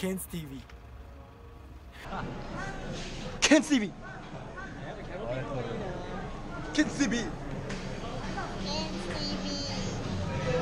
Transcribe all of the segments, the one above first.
ケンツ TV ケンツ TV ケンツ TV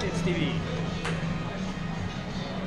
ケンツ TV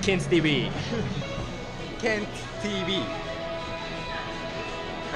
ケンツ TV ケンツ TV は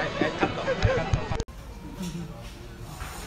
いはいカットカット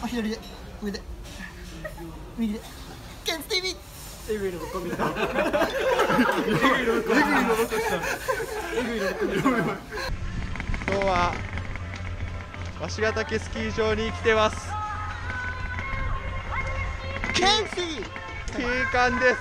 あ左で上で右でケンツ TV エグいのぶっ込んできたエグいのぶっ込んできたエグいのぶっ込んできた今日は鷲ヶ岳スキー場に来てます。ケンツ TV 景観です。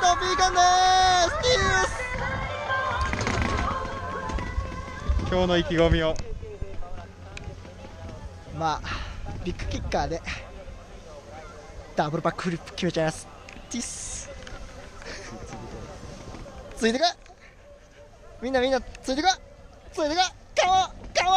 トピーカンで。す今日の意気込みを。まあビッグキッカーでダブルバックフリップ決めちゃいます。ティスついてかみんなみんなついてかついてかカモンカモン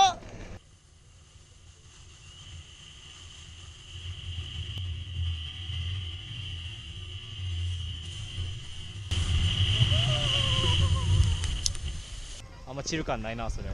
あんまチル感ないなそれ。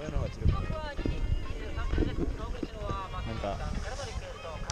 俺の方がチルかな。んか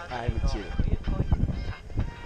I'm chill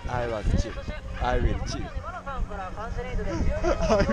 I was chill I will chill I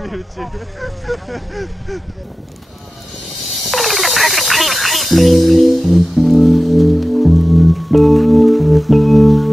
will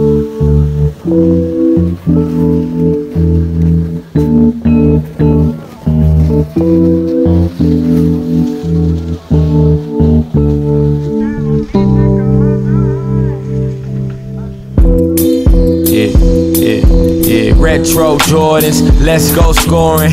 Retro Jordans, let's go scoring.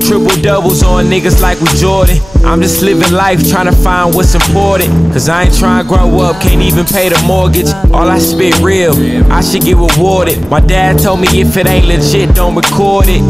Triple doubles on niggas like we Jordan. I'm just living life trying to find what's important. Cause I ain't trying to grow up, can't even pay the mortgage. All I spit real, I should get rewarded. My dad told me if it ain't legit, don't record it.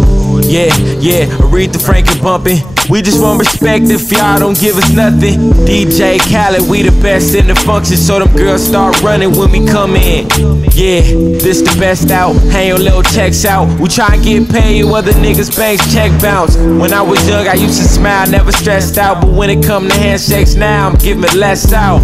Yeah, yeah, Aretha Franklin bumping. We just want respect if y'all don't give us nothing. DJ Khaled, we the best in the function, so them girls start running when we come in. Yeah, this the best out. Hang your little checks out. We try and get paid, other niggas banks check bounce. When I was young, I used to smile, never stressed out. But when it come to handshakes now, I'm giving less out.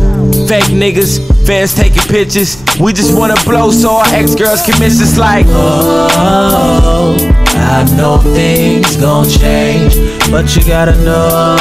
Fake niggas, fans taking pictures. We just wanna blow so our ex girls can miss us like. Oh, I know things gon' change, but you gotta know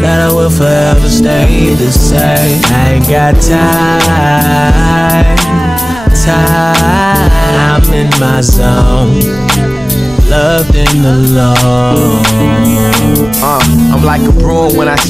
that I will forever stay the same. I ain't got time,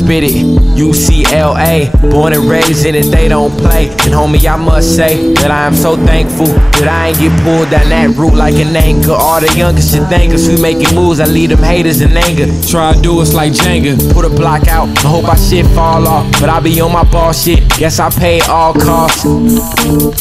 spit it. UCLA, born and raised in it, they don't play. And homie, I must say that I am so thankful that I ain't get pulled down that route like an anchor. All the youngest thank us. We making moves, I lead them haters in anger. Try to do us like Jenga. Put a block out, I hope I shit fall off. But I be on my ball shit, guess I pay all costs.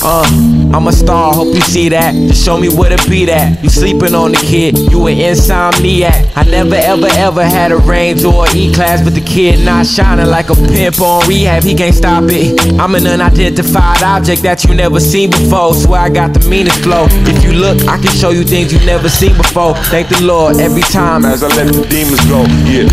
Uh, I'm a star, hope you see that. Just show me where to be at. You sleeping on the kid, you an insomniac. I never ever ever had a range or E class, but the kid not shining like a pimp on rehab. He can't stop it. I'm an unidentified object that you never seen before. Swear I got the meanest flow. If you look, I can show you things you never seen before. Thank the Lord every time as I let the demons go. Yeah.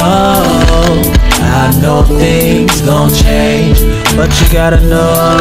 Oh, I know things gon' change, but you gotta know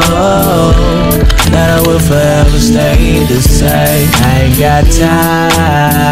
that I will forever stay the same. I ain't got time,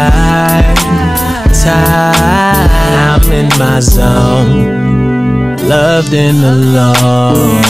time. I'm in my zone, loved and alone.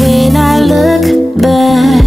When I look back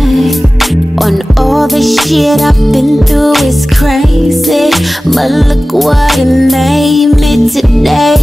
on all the shit I've been through, it's crazy. But look what it made me today.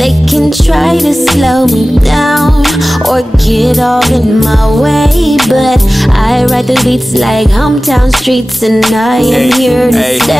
They can try to slow me down or get all in my way, but I ride the beats like hometown streets, and I am here to Hey, stay.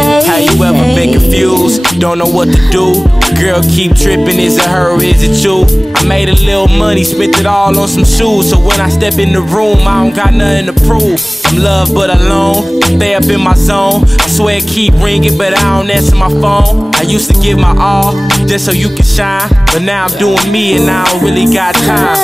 Confused? Don't know what to do. Girl keep tripping, is it her or is it you? I made a little money, spent it all on some shoes. So when I step in the room, I don't got nothing to prove. I'm loved but alone, stay up in my zone. I swear keep ringing, but I don't answer my phone. I used to give my all just so you can shine, but now I'm doing me and I don't really got time.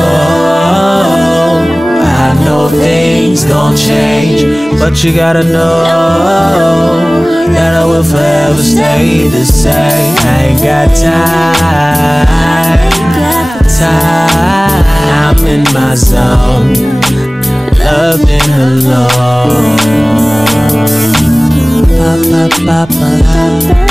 Oh, things gon' change, but you gotta know that I will forever stay the same. I ain't got time, time. I'm in my zone, loved and alone.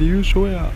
優勝や。